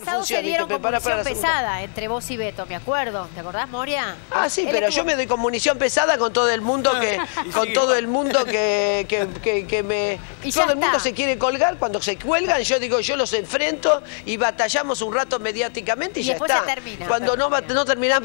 pasado se dieron segunda. pesada entre vos y Beto, me acuerdo. ¿Te acordás, Moria? Ah, sí, pero yo me doy con munición pesada con todo el mundo que, con todo el mundo que, que, que- que me. Todo el mundo se quiere colgar. Cuando se cuelgan, yo digo, yo los enfrento y batallamos un rato mediáticamente y, Y ya está. se termina. Cuando no, no terminás,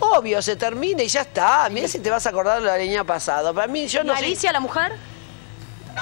obvio, se termina y ya está. Mira si te vas a acordar de la leña pasada. Para mí, yo ¿Y no sé. Alicia, la mujer?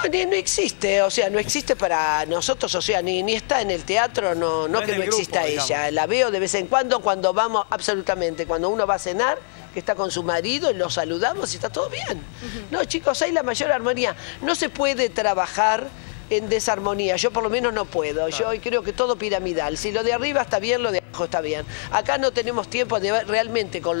No, ni- no existe, o sea, no existe para nosotros, o sea, ni, ni está en el teatro, no, no que no grupo, exista digamos. ella. La veo de vez en cuando, cuando vamos, absolutamente, cuando uno va a cenar, que está con su marido, y lo saludamos y está todo bien. No, chicos, hay la mayor armonía. No se puede trabajar en desarmonía, yo por lo menos no puedo. Yo creo que todo piramidal. Si lo de arriba está bien, lo de abajo está bien. Acá no tenemos tiempo de ver realmente con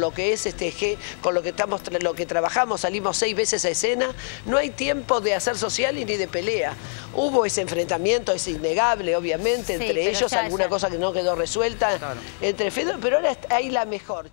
lo que es este G, con lo que estamos, tra- lo que trabajamos, salimos seis veces a escena, no hay tiempo de hacer social y ni de pelea. Hubo ese enfrentamiento, es innegable, obviamente, Sí, entre ellos, ya- alguna ya- cosa que no quedó resuelta Claro. entre Fede, pero ahora hay la mejor.